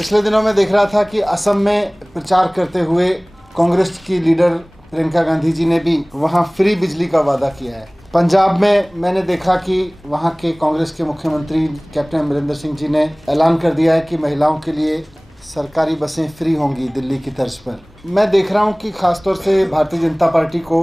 पिछले दिनों में देख रहा था कि असम में प्रचार करते हुए कांग्रेस की लीडर प्रियंका गांधी जी ने भी वहाँ फ्री बिजली का वादा किया है। पंजाब में मैंने देखा कि वहाँ के कांग्रेस के मुख्यमंत्री कैप्टन अमरिंदर सिंह जी ने ऐलान कर दिया है कि महिलाओं के लिए सरकारी बसें फ्री होंगी दिल्ली की तर्ज पर। मैं देख रहा हूँ कि खासतौर से भारतीय जनता पार्टी को,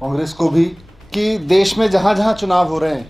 कांग्रेस को भी, कि देश में जहाँ जहाँ चुनाव हो रहे हैं,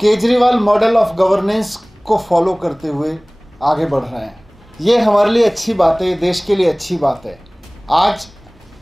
केजरीवाल मॉडल ऑफ़ गवर्नेंस को फॉलो करते हुए आगे बढ़ रहे हैं। ये हमारे लिए अच्छी बात है देश के लिए अच्छी बात है। आज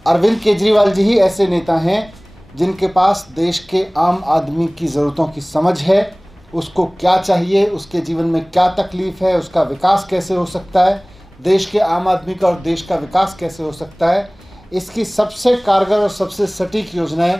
अरविंद केजरीवाल जी ही ऐसे नेता हैं, जिनके पास देश के आम आदमी की ज़रूरतों की समझ है, उसको क्या चाहिए, उसके जीवन में क्या तकलीफ़ है, उसका विकास कैसे हो सकता है, देश के आम आदमी का और देश का विकास कैसे हो सकता है, इसकी सबसे कारगर और सबसे सटीक योजनाएँ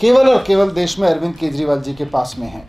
केवल और केवल देश में अरविंद केजरीवाल जी के पास में हैं।